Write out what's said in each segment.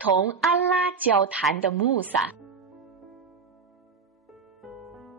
同安拉交谈的穆萨。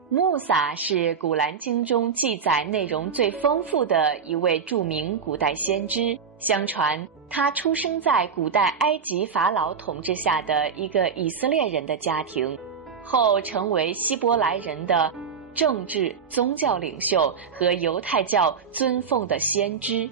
穆萨是《古兰经》中记载内容最丰富的一位著名古代先知。相传，他出生在古代埃及法老统治下的一个以色列人的家庭，后成为希伯来人的政治宗教领袖和犹太教尊奉的先知。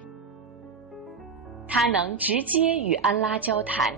他能直接与安拉交谈，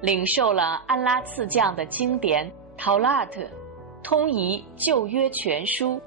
领受了安拉赐降的经典《陶拉特》。通译旧约全书，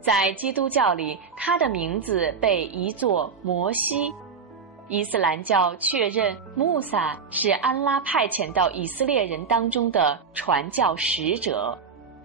在基督教里，他的名字被译作摩西。伊斯兰教确认穆萨是安拉派遣到以色列人当中的传教使者，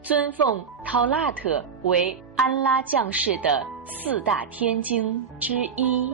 尊奉《陶拉特》为安拉降世的四大天经之一。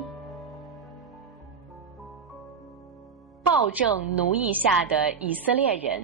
暴政奴役下的以色列人。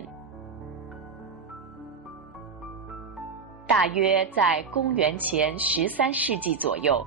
大约在公元前十三世纪左右，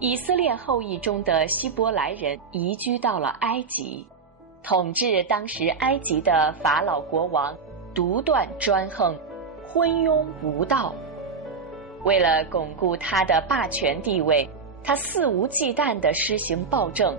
以色列后裔中的希伯来人移居到了埃及，统治当时埃及的法老国王独断专横、昏庸无道。为了巩固他的霸权地位，他肆无忌惮地施行暴政。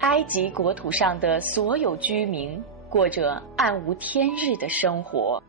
埃及国土上的所有居民过着暗无天日的生活。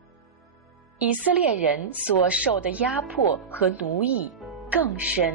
以色列人所受的压迫和奴役更深。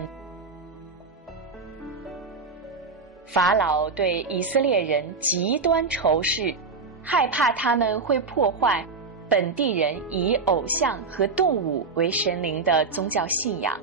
法老对以色列人极端仇视，害怕他们会破坏本地人以偶像和动物为神灵的宗教信仰，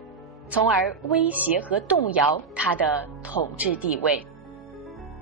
从而威胁和动摇他的统治地位，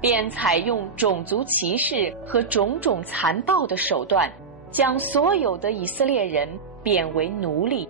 便采用种族歧视和种种残暴的手段。将所有的以色列人贬为奴隶，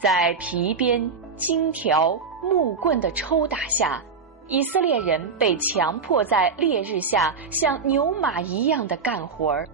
在皮鞭、金条、木棍的抽打下，以色列人被强迫在烈日下像牛马一样的干活儿，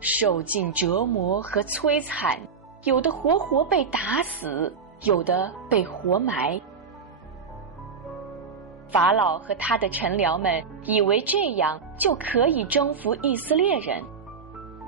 受尽折磨和摧残，有的活活被打死，有的被活埋。法老和他的臣僚们以为这样就可以征服以色列人，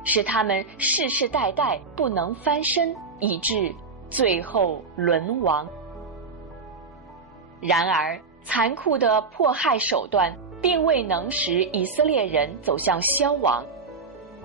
使他们世世代代不能翻身，以致最后沦亡。然而，残酷的迫害手段并未能使以色列人走向消亡，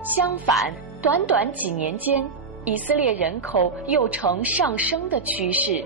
相反，短短几年间，以色列人口又呈上升的趋势，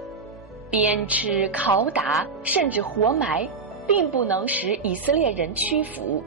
鞭笞、拷打，甚至活埋。并不能使以色列人屈服，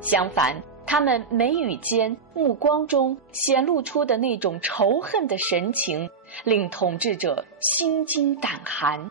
相反，他们眉宇间、目光中显露出的那种仇恨的神情，令统治者心惊胆寒。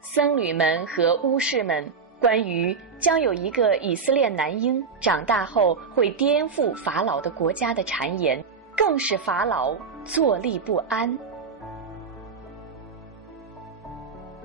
僧侣们和巫师们关于将有一个以色列男婴长大后会颠覆法老的国家的谗言，更使法老坐立不安。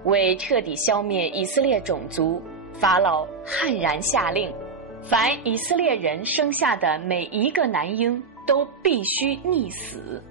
为彻底消灭以色列种族，法老悍然下令：凡以色列人生下的每一个男婴都必须溺死；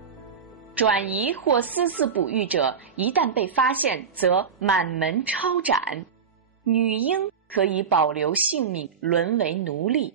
转移或私自哺育者，一旦被发现，则满门抄斩；女婴可以保留性命，沦为奴隶。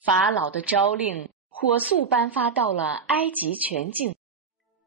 法老的诏令火速颁发到了埃及全境。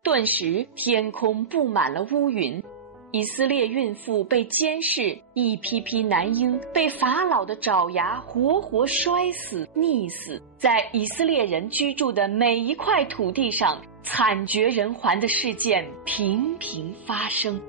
顿时，天空布满了乌云，以色列孕妇被监视，一批批男婴被法老的爪牙活活摔死、溺死在以色列人居住的每一块土地上，惨绝人寰的事件频频发生。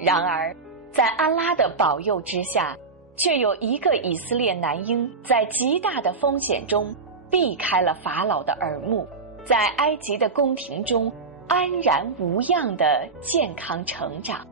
然而，在安拉的保佑之下，却有一个以色列男婴在极大的风险中避开了法老的耳目，在埃及的宫廷中。安然无恙的健康成长，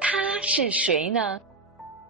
他是谁呢？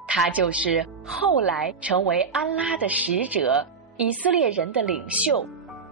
他就是后来成为安拉的使者、以色列人的领袖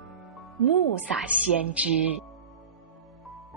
——穆萨先知。